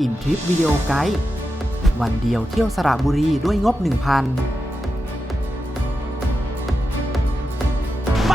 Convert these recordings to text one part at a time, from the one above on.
อิ่มทริปวิดีโอไกด์วันเดียวเที่ยวสระบุรีด้วยงบ 1,000 ไป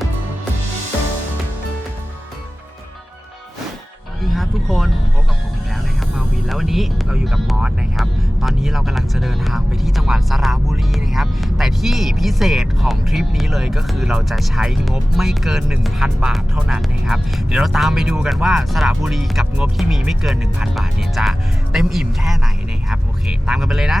วันนี้เราอยู่กับมอสนะครับ ตอนนี้เรากำลังจะเดินทางไปที่จังหวัดสระบุรีนะครับ แต่ที่พิเศษของทริปนี้เลยก็คือเราจะใช้งบไม่เกิน 1,000 บาทเท่านั้นนะครับ เดี๋ยวเราตามไปดูกันว่าสระบุรีกับงบที่มีไม่เกิน 1,000 บาทเนี่ยจะเต็มอิ่มแค่ไหนนะครับโอเค ตามกันไปเลยนะ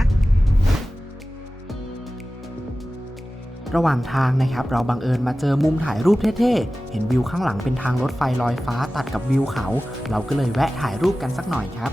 ระหว่างทางนะครับเราบังเอิญมาเจอมุมถ่ายรูปเท่ๆ เห็นวิวข้างหลังเป็นทางรถไฟลอยฟ้าตัดกับวิวเขา เราก็เลยแวะถ่ายรูปกันสักหน่อยครับ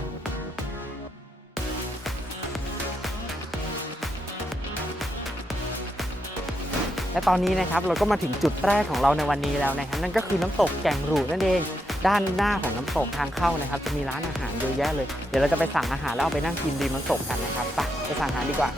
และตอนนี้นะครับเราก็มาถึงจุดแรกของเราในวันนี้แล้วนะครับนั่นก็คือน้ำตกแก่งรูนั่นเอง ด้านหน้าของน้ำตกทางเข้านะครับ จะมีร้านอาหารเยอะแยะเลย เดี๋ยวเราจะไปสั่งอาหารแล้วเอาไปนั่งกินริมน้ำตกกันนะครับไปไปสั่งอาหารดีกว่า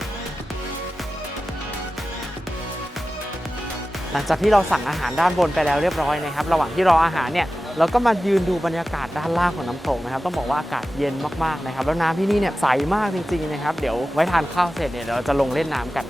หลังจากที่เราสั่งอาหารด้านบนไปแล้วเรียบร้อยนะครับ ระหว่างที่รออาหารเนี่ยเราก็มายืนดูบรรยากาศด้านล่างของน้ำตกนะครับ ต้องบอกว่าอากาศเย็นมากๆนะครับ แล้วน้ำที่นี่เนี่ยใสมากจริงๆนะครับ เดี๋ยวไว้ทานข้าวเสร็จเนี่ยเดี๋ยวเราจะลงเล่นน้ำกัน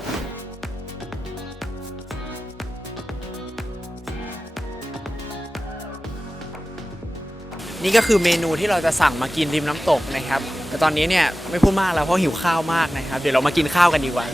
นี่ก็คือเมนูที่เราจะสั่งมากินริมน้ำตกนะครับแต่ตอนนี้เนี่ยไม่พูดมากแล้วเพราะหิวข้าวมากนะครับ เดี๋ยวเรามากินข้าวกันดีกว่า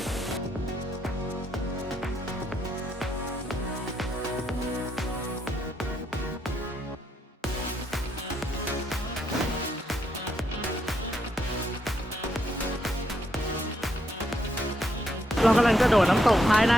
เรากำลังจะโดดน้ำตกภายใน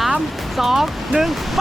3 2 1 ไป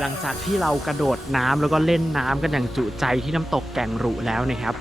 หลังจากที่เรากระโดดน้ำแล้วก็เล่นน้ำกันอย่างจุใจที่น้ำตกแก่งรูแล้วนะครับ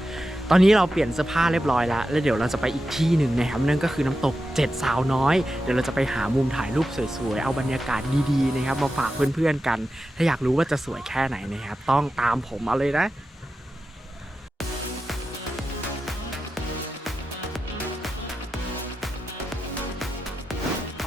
ตอนนี้เราเปลี่ยนเสื้อผ้าเรียบร้อยแล้ว แล้วเดี๋ยวเราจะไปอีกที่หนึ่งนะครับนั่นก็คือน้ำตกเจ็ดสาวน้อย เดี๋ยวเราจะไปหามุมถ่ายรูปสวยๆ เอาบรรยากาศดีๆนะครับมาฝากเพื่อนๆกัน ถ้าอยากรู้ว่าจะสวยแค่ไหนนะครับต้องตามผมมาเลยนะ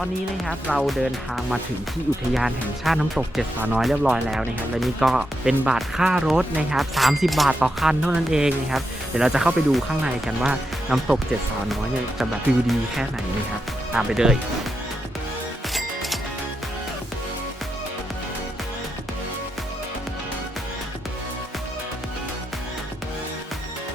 ตอนนี้นะครับเราเดินทางมาถึงที่อุทยานแห่งชาติน้ำตกเจ็ดสาวน้อยเรียบร้อยแล้วนะครับและนี่ก็เป็นบาทค่ารถนะครับ30 บาทต่อคันเท่านั้นเองนะครับเดี๋ยวเราจะเข้าไปดูข้างในกันว่าน้ำตกเจ็ดสาวน้อยเนี่ยจะแบบฟิวดีแค่ไหนนะครับตามไปเลย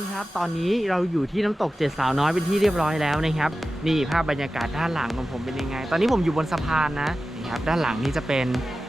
นครับ ตอนนี้เราอยู่ที่น้ำตกเจ็ดสาวน้อยเป็นที่เรียบร้อยแล้วนะครับ นี่ภาพบรรยากาศด้านหลังของผมเป็นยังไง ตอนนี้ผมอยู่บนสะพานนะนี่ครับด้านหลังนี่จะเป็น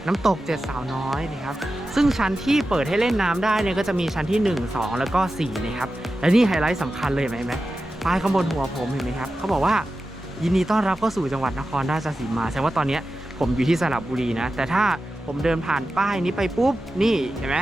น้ำตกเจ็ดสาวน้อยนะครับ ซึ่งชั้นที่เปิดให้เล่นน้ำได้เนี่ยก็จะมีชั้นที่ 1 2 แล้วก็4นะครับ และนี่ไฮไลท์สำคัญเลยไหมไหมป้ายข้างบนหัวผมเห็นไหมครับเขาบอกว่ายินดีต้อนรับเข้าสู่จังหวัดนครราชสีมา แสดงว่าตอนนี้ผมอยู่ที่สระบุรีนะ แต่ถ้าผมเดินผ่านป้ายนี้ไปปุ๊บ นี่เห็นไหม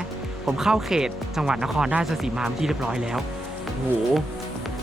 ผมเข้าเขตจังหวัดนครราชสีมาเป็นที่เรียบร้อยแล้ว โห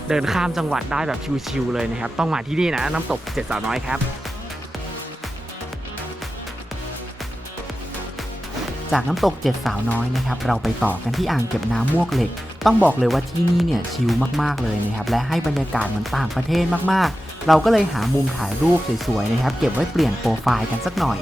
เดินข้ามจังหวัดได้แบบชิวๆเลยนะครับ ต้องมาที่นี่นะ น้ำตกเจ็ดสาวน้อยครับ จากน้ำตกเจ็ดสาวน้อยนะครับ เราไปต่อกันที่อ่างเก็บน้ำมวกเหล็ก ต้องบอกเลยว่าที่นี่เนี่ยชิลมากๆเลยนะครับ และให้บรรยากาศเหมือนต่างประเทศมากๆ เราก็เลยหามุมถ่ายรูปสวยๆนะครับ เก็บไว้เปลี่ยนโปรไฟล์กันสักหน่อย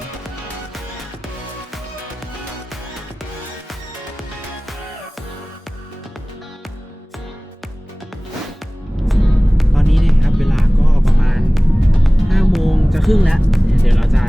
ครึ่งแล้ว เดี๋ยวเราจะ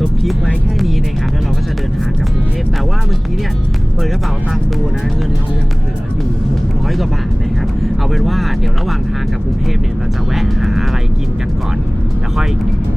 จบคลิปไว้แค่นี้นะครับ แล้วเราก็จะเดินทางกลับกรุงเทพ แต่ว่าเมื่อกี้เนี่ยเปิดกระเป๋าตังค์ดูนะ เงินเรายังเหลืออยู่ 600 กว่าบาทนะครับ เอาเป็นว่าเดี๋ยวระหว่างทางกับกรุงเทพเนี่ยเราจะแวะหาอะไรกินกันก่อน แล้วค่อย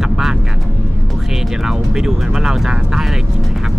กลับบ้านกัน โอเค เดี๋ยวเราไปดูกันว่าเราจะได้อะไรกินนะครับ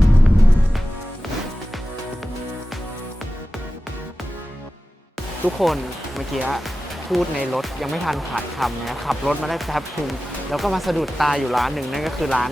ทุกคนเมื่อกี้ พูดในรถยังไม่ทันขาดคำนะขับรถมาได้แป๊บนึงแล้วก็มาสะดุดตาอยู่ร้านหนึ่งนั่นก็คือร้าน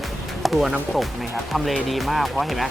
ครัวน้ำตกนะครับทำเลดีมากเพราะเห็นไหม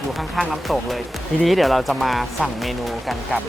อยู่ข้างๆน้ำตกเลย ทีนี้เดี๋ยวเราจะมาสั่งเมนูกันกับ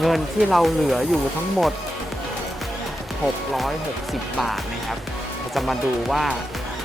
เงินที่เราเหลืออยู่ทั้งหมด 660 บาทนะครับเราจะมาดูว่า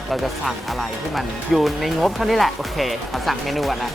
เราจะสั่งอะไรที่มันอยู่ในงบเท่านี้แหละโอเคขอสั่งเมนูก่อนนะ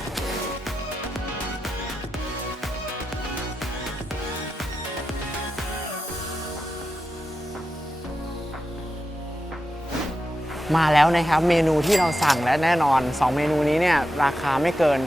มาแล้วนะครับเมนูที่เราสั่งและแน่นอน 2 เมนูนี้เนี่ยราคาไม่เกิน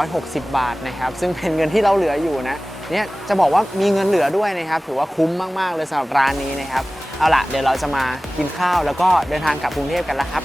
660 บาทนะครับซึ่งเป็นเงินที่เราเหลืออยู่นะเนี่ยจะบอกว่ามีเงินเหลือด้วยนะครับถือว่าคุ้มมาก ๆ เลยสำหรับร้านนี้นะครับเอาล่ะเดี๋ยวเราจะมากินข้าวแล้วก็เดินทางกลับกรุงเทพกันแล้วครับ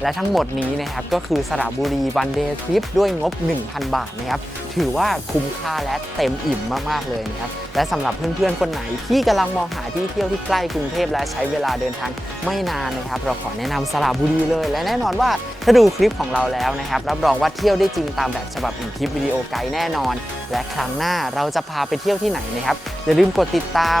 และทั้งหมดนี้นะครับก็คือสระบุรีวันเดย์ทริปด้วยงบ 1,000 บาทนะครับ ถือว่าคุ้มค่าและเต็มอิ่มมากๆเลยนะครับและสำหรับเพื่อนๆคนไหนที่กำลังมองหาที่เที่ยวที่ใกล้กรุงเทพและใช้เวลาเดินทางไม่นานนะครับ เราขอแนะนำสระบุรีเลย และแน่นอนว่าถ้าดูคลิปของเราแล้วนะครับ รับรองว่าเที่ยวได้จริงตามแบบฉบับอินคลิปวิดีโอไกด์แน่นอน และครั้งหน้าเราจะพาไปเที่ยวที่ไหนนะครับอย่าลืมกดติดตาม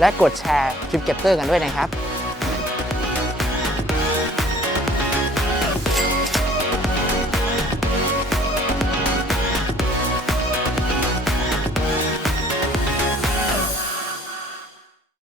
และกดแชร์คลิปเก็บเตอร์กันด้วยนะครับ